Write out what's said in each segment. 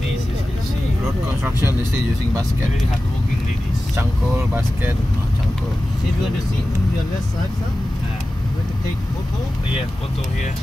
ladies see. Road construction they still using basket. Very hardworking ladies. Cangkul basket. Ah, oh, cangkul. See if you want to see on your left side, sir. Yeah. You want to take photo? Yeah, photo here.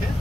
Yeah.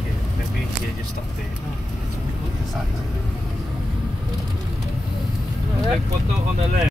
Okay, maybe here just stop there. Ah, oh. Take photo on the left.